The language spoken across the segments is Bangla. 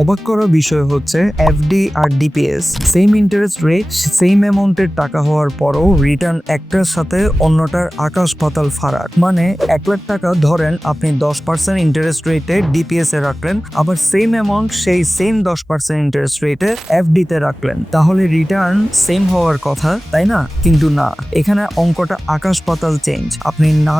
অবাক করা বিষয় হচ্ছে এফডি আর DPS same interest rate same অ্যামাউন্টের টাকা হওয়ার পরও রিটার্ন একটার সাথে অন্যটার আকাশ পাতাল ফারাক। মানে এক লাখ টাকা ধরেন আপনি দশ পার্সেন্ট ইন্টারেস্ট রেটে ডিপিএস এ রাখলেন, আবার সেম অ্যামাউন্ট সেই সেম দশ পার্সেন্ট ইন্টারেস্ট রেটে এফডি তে রাখলেন। তাহলে রিটার্ন সেম হওয়ার কথা, তাই না? কিন্তু না, এখানে অঙ্কটা আকাশ পাতাল চেঞ্জ আপনি না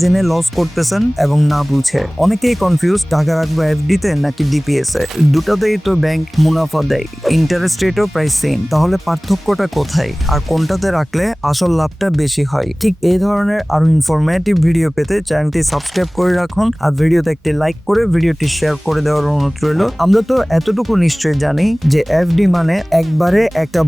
জেনে লস করতেছেন এবং না বুঝে। অনেকেই কনফিউজ টাকা রাখব এফডি তে নাকি ডিপিএস এ? দুটাতেই তো ব্যাংক মুনাফা দেয়। ইন্টারেস্ট রেটও প্রায় সেম তাহলে পার্থক্যটা কোথায়? আর কোনটাতে রাখলে আসল লাভটা বেশি হয়? ঠিক এই ধরনের আরও ইনফরমেটিভ ভিডিও পেতে চ্যানেলটি সাবস্ক্রাইব করে রাখুন আর ভিডিওতে একটি লাইক করে ভিডিওটি শেয়ার করে দেওয়ার অনুরোধ রইল। আমরা তো এতটুকু নিশ্চয়ই জানি যে এফডি মানে একবারে একটা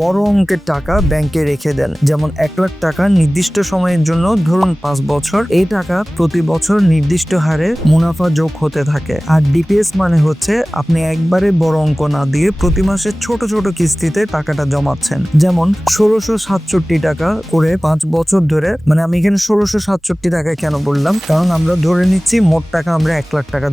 বড় অঙ্কের টাকা ব্যাংকে রেখে দেন। যেমন এক লাখ টাকা নির্দিষ্ট সময়ের জন্য ধরুন পাঁচ বছর, এই টাকা প্রতি বছর নির্দিষ্ট হারে মুনাফা যোগ হতে থাকে। আর ডিপিএস মানে হচ্ছে আপনি একবারে বড় অঙ্ক না দিয়ে প্রতি মাসে ছোট ছোট কিস্তিতে টাকাটা জমাচ্ছেন। যেমন ষোলোশো সাতষট্টি টাকা করে পাঁচ বছর ধরে মানে আমি এখানে ষোলোশো সাতষট্টি টাকা কেন বললাম? কারণ আমরা ধরে নিচ্ছি মোট টাকা আমরা এক লাখ টাকা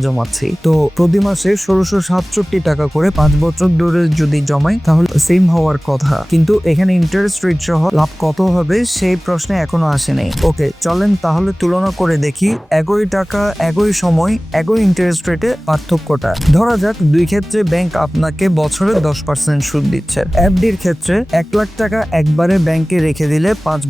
জমাচ্ছি। তো প্রতি মাসে ষোলোশো সাতষট্টি টাকা করে পাঁচ বছর ধরে যদি জমাই, তাহলে সেম হওয়ার কথা। কিন্তু এখানে ইন্টারেস্ট রেট সহ লাভ কত হবে, সেই প্রশ্নে এখনও আসেনি ওকে চলেন তাহলে তুলনা করে দেখি একই টাকা, একই সময়, একই ইন্টারেস্ট রেটে পার্থক্যটা। ধরা যাক দুই ক্ষেত্রে ব্যাংক আপনাকে বছরে দশ পার্সেন্ট সুদ দিচ্ছে। এফডির ক্ষেত্রে এক লাখ টাকা একবারে ব্যাংকে রেখে দিলে পাঁচ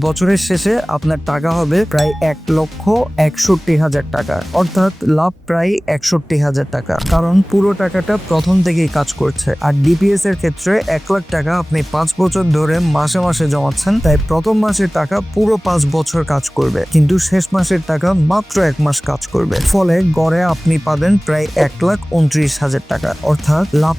বছরের শেষে আপনার টাকা হবে প্রায় এক লক্ষ একষট্টি হাজার টাকা। অর্থাৎ লাভ প্রায় একষট্টি হাজার টাকা। কারণ পুরো টাকাটা প্রথম থেকেই কাজ করছে। আর ডিপিএস এর ক্ষেত্রে এক লাখ টাকা আপনি পাঁচ বছর ধরে মাসে মাসে জমাচ্ছেন, তাই প্রথম মাসের টাকা পুরো পাঁচ বছর কাজ করবে। কিন্তু শেষ মাসের টাকা মাত্র এক মাস কাজ করবে। ফলে গড়ে আপনি পাবেন প্রায় এক লাখ উনত্রিশ হাজার টাকা। অর্থাৎ লাভ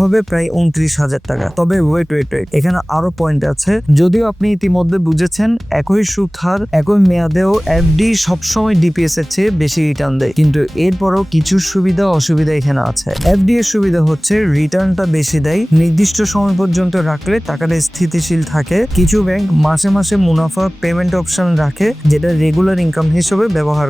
হবে প্রায় উনত্রিশ হাজার টাকা। তবে ওয়েট ওয়েট ওয়েট এখানে আরও পয়েন্ট আছে। যদিও আপনি ইতিমধ্যে বুঝেছেন, একই সুদ হার একই মেয়াদেও এফডি সবসময় ডিপিএস এর চেয়ে বেশি রিটার্ন দেয়। কিন্তু এরপরও কিছু সুবিধা অসুবিধা এখানে আছে। এফডি এর সুবিধা হচ্ছে রিটার্নটা বেশি দেয়। নির্দিষ্ট সময় পর্যন্ত রাখলে টাকাটা স্থিতিশীল থাকে। কিছু ব্যাংক মাসে মাসে মুনাফা পেমেন্ট অপশন রাখে, যেটা রেগুলার ইনকাম হিসেবে ব্যবহার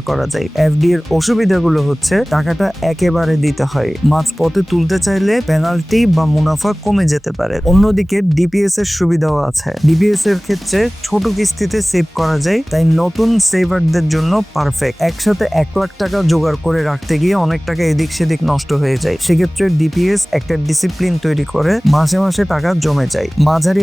করা যায়। এফডি এর অসুবিধাগুলো হচ্ছে, টাকাটা একেবারে দিতে হয়। মাঝ পথে তুলতে চাইলে পেনাল্টি বা মুনাফা কমে যেতে পারে। অন্যদিকে ডিপিএস এর সুবিধাও আছে। ডিপিএস এর ক্ষেত্রে ছোট কিস্তিতে সেভ করা যায়, তাই নতুন সেভারদের জন্য পারফেক্ট একসাথে এক লাখ টাকা জোগাড় করে রাখতে গিয়ে অনেক টাকা এদিক সেদিক নষ্ট হয়ে যায়। সেক্ষেত্রে ডিপিএস একটা ডিসিপ্লিন তৈরি করে, মাসে মাসে টাকা জমে যায়। মাঝারি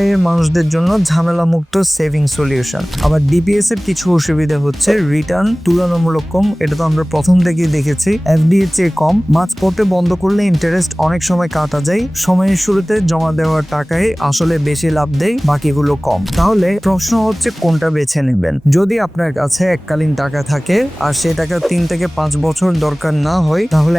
আয়ের মানুষদের জন্য ঝামেলা মুক্ত সেভিং সলিউশন আবার ডিপিএস এর কিছু অসুবিধা হচ্ছে রিটার্ন তুলনামূলক কম, এটা তো আমরা প্রথম থেকেই দেখেছি। এফডি এর চেয়ে কম মাঝ পথে বন্ধ করলে ইন্টারেস্ট অনেক সময় কাটা। যায় সময়ের শুরুতে জমা দেওয়ার টাকায় আসলে বেশি লাভ দেয়, বাকিগুলো কম। তাহলে প্রশ্ন হচ্ছে, কোনটা বেছে নেবেন? যদি আপনার কাছে এককালীন টাকা থাকে আর সে টাকা তিন থেকে পাঁচ বছর দরকার না হয়, তাহলে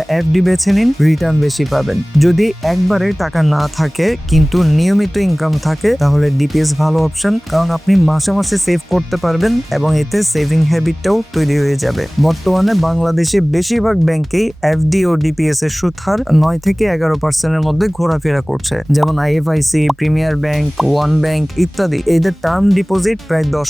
এফডি বেছে নিন, রিটার্ন বেশি পাবেন। যদি একবারে টাকা না থাকে, কিন্তু নিয়মিত ইনকাম থাকে, তাহলে ডিপিএস ভালো অপশন, কারণ আপনি মাসে মাসে সেভ করতে পারবেন এবং এতে সেভিং হ্যাবিটটাও তৈরি হয়ে যাবে। বর্তমানে বাংলাদেশে বেশিরভাগ ব্যাংকেই এফডি ও ডিপিএস এর সুদ হার নয় থেকে এগারো পার্সেন্টের মধ্যে ঘোরাফেরা করছে। যেমন IFIC, premier bank, one bank ইত্যাদি। এদের টার্ম ডিপোজিট প্রায় দশ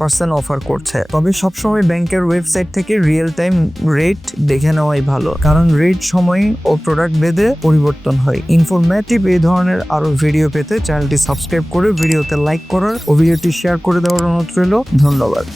পার্সেন্ট অফার করছে। তবে সবসময় ব্যাংকের ওয়েবসাইট থেকে রিয়েল টাইম রেট দেখে নেওয়াই ভালো। কারণ রেট সময় ও প্রোডাক্ট ভেদে পরিবর্তন হয়। ইনফরমেটিভ এই ধরনের আরও ভিডিও পেতে চ্যানেলটি সাবস্ক্রাইব করে ভিডিওতে লাইক করার ও ভিডিওটি শেয়ার করে দেওয়ার অনুরোধ রইল। ধন্যবাদ।